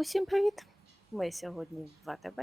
Усім привіт! Ми сьогодні в АТБ.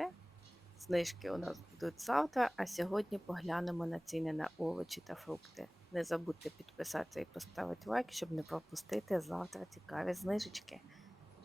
Знижки у нас будуть завтра, а сьогодні поглянемо на ціни на овочі та фрукти. Не забудьте підписатися і поставити лайк, щоб не пропустити завтра цікаві знижечки.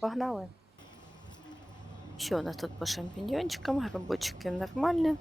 Погнали! Що у нас тут по шампіньйончикам? Грибочки нормальні,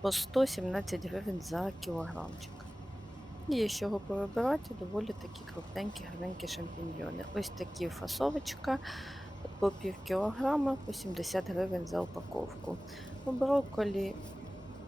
по 117 гривень за кілограмчик. Є з чого повибирати, доволі такі крупненькі, гарненькі шампіньйони. Ось такі фасовочка по пів кілограма, по 70 гривень за упаковку. Брокколі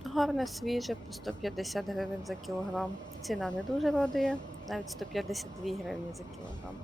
гарне свіже, по 150 гривень за кілограм. Ціна не дуже радує, навіть 152 гривні за кілограм.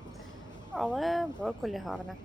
Але брокколі гарне.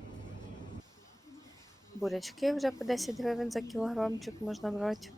Бурячки вже по 10 гривень за кілограмчик можна брати.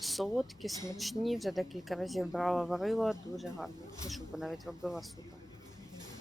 Солодкі, смачні, вже декілька разів брала, варила, дуже гарні. Ну, щоб навіть робила супер.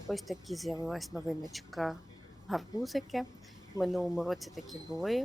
Ось такі з'явилась новиночка гарбузики. Минулому році такі були,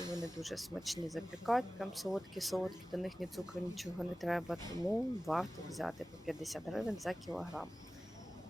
і вони дуже смачні запікати, прям солодкі-солодкі, до них ні цукру, нічого не треба, тому варто взяти по 50 гривень за кілограм.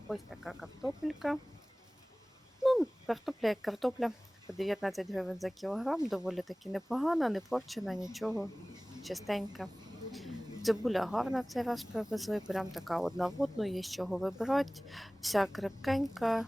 Ось така картопелька. Ну, картопля як картопля, по 19 гривень за кілограм, доволі таки непогана, не порчена, нічого, чистенька. Цибуля гарна цей раз привезли, прям така одна в одну, є з чого вибирати. Вся крепкенька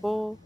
по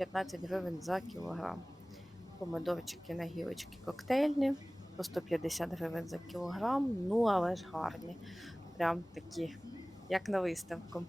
15 гривень за кілограм. Помидорчики на гілочки коктейльні по 150 гривень за кілограм, ну але ж гарні. Прям такі, як на виставку.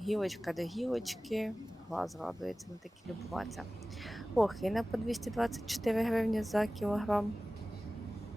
Гілочка до гілочки, глаз радується на такі любуватися. Лохина по 224 гривні за кілограм.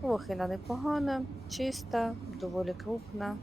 Лохина непогана, чиста, доволі крупна.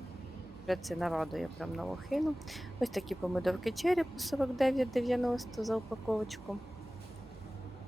Вже Ціна радує прям на лохину. Ось такі помидорки черрі по 49,90 за упаковочку.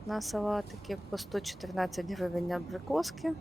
На салатики по 114 гривень абрикоски.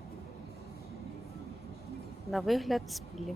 На вигляд спілі.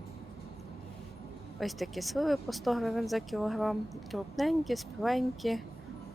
Ось такі сливи по 100 гривень за кілограм. Крупненькі, спіленькі,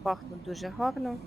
пахнуть дуже гарно.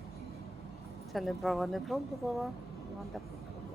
Це не брала, не пробувала. Треба попробувати.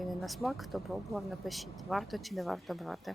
Вони на смак, хто пробував, напишіть, варто чи не варто брати.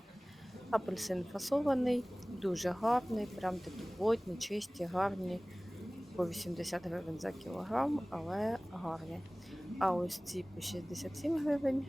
Апельсин фасований, дуже гарний, прям такі плотні, чисті, гарні. По 80 гривень за кілограм, але гарні. А ось ці по 67 гривень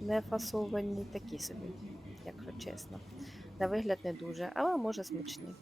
не фасовані, такі собі, якщо чесно. На вигляд не дуже, але може смачні.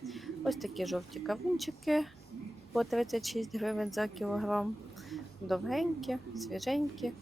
Ось такі жовті кавунчики по 36 гривень за кілограм. Довгенькі, свіженькі.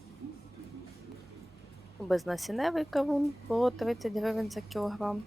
Безнасіневий кавун по 30 гривень за кілограм.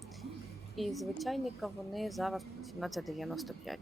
І звичайні кавуни зараз по 17,95.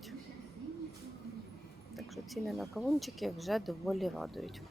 Так що ціни на кавунчики вже доволі радують.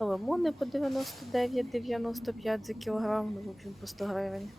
Лимони по 99,95 за кілограм, ну, в общем, по 100 гривень.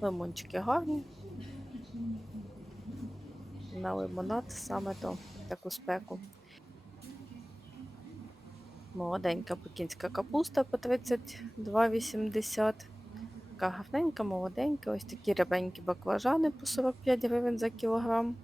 Лимончики гарні. На лимонад саме то таку спеку. Молоденька пекінська капуста по 32,80. Така гарненька, молоденька. Ось такі рябенькі баклажани по 45 гривень за кілограм.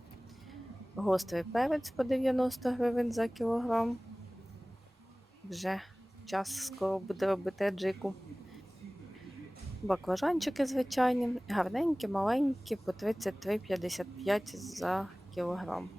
Гострий перець по 90 гривень за кілограм. Вже час скоро буде робити джику. Баклажанчики звичайні, гарненькі, маленькі, по 33,55 за кілограм.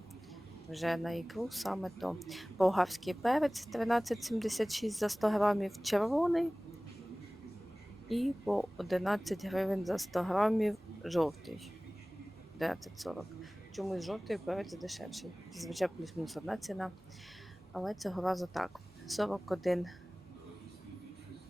Вже на ікру саме то. Болгарський перець 13,76 за 100 грамів червоний. І по 11 гривень за 100 грамів жовтий. 11,40. Чомусь жовтий перець дешевший. Зазвичай плюс-мінус одна ціна. Але цього разу так. 41,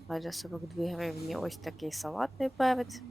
майже 42 гривні ось такий салатний перець.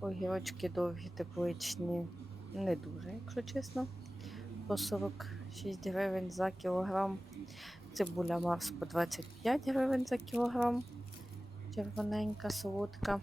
Огірочки довгі, тепличні, не дуже, якщо чесно. По 46 гривень за кілограм. Цибуля Марс по 25 гривень за кілограм. Червоненька, солодка.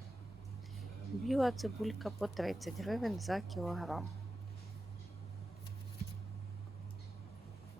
Біла цибулька по 30 гривень за кілограм.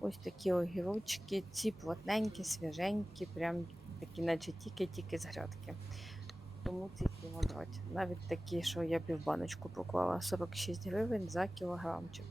Ось такі огірочки, ці плотненькі, свіженькі, прям такі, наче тільки-тільки з грядки. Тому ці будемо. Навіть такі, що я півбаночку поклала, 46 гривень за кілограмчик.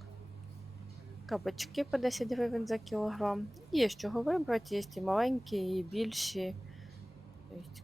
Кабачки по 10 гривень за кілограм. Є з чого вибрати, є і маленькі, і більші.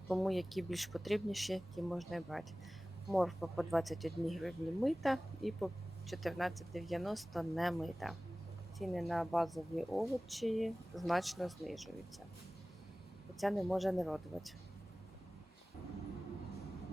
Кому які більш потрібніші, ті можна і брати. Морква по 21 гривні мита і по 14,90 не мита. ціни на базові овочі значно знижуються. Хоча не може не радувати.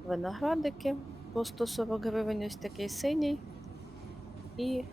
Виноградики по 140 гривень, ось такий синій. І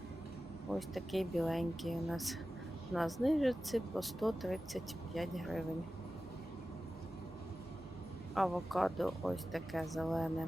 ось такий біленький у нас на знижиці по 135 гривень. Авокадо ось таке зелене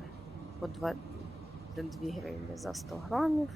по 22 гривні за 100 грамів.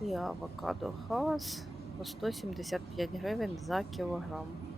І авокадо хас по 175 гривень за кілограм.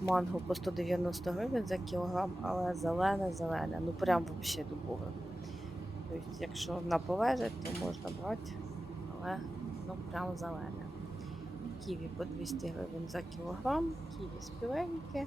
Манго по 190 гривень за кілограм, але зелене-зелене. Ну прям взагалі дубове. Тобто, якщо на повежить, то можна брати, але ну прям зелене. Ківі по 200 гривень за кілограм, ківі спіленьке,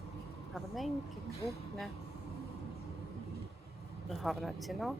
гарненьке, крупне. Гарна ціна.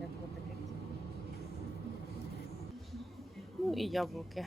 Як таке. Ну і яблуки,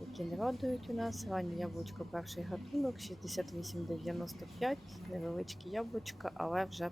які не радують у нас. Ранні яблучко перший гатунок 68,95, невеличкі яблучка, але вже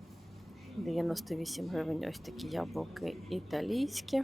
98 гривень ось такі яблуки італійські.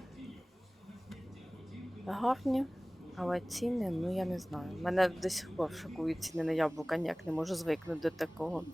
Гарні, але ціни, ну я не знаю. Мене до сих пор шокують ціни на яблука, ніяк не можу звикнути до такого.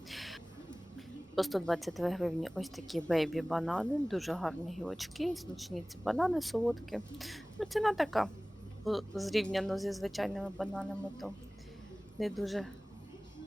По 123 гривні ось такі бейбі банани, дуже гарні гілочки, смачні ці банани солодкі. Ну, ціна така, зрівняно зі звичайними бананами, то не дуже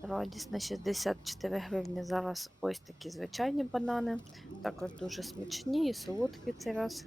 радісна. 64 гривні зараз ось такі звичайні банани. Також дуже смачні і солодкі цей раз.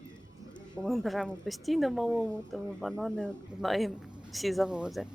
Бо ми беремо постійно малому, тому банани знаємо всі завози.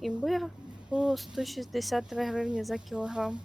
Імбир по 163 гривні за кілограм.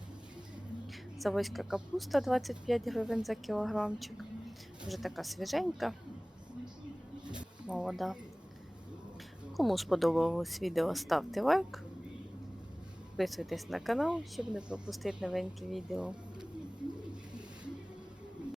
Савойська капуста 25 гривень за кілограмчик. Вже така свіженька, молода. Кому сподобалось відео, ставте лайк. Підписуйтесь на канал, щоб не пропустити новенькі відео.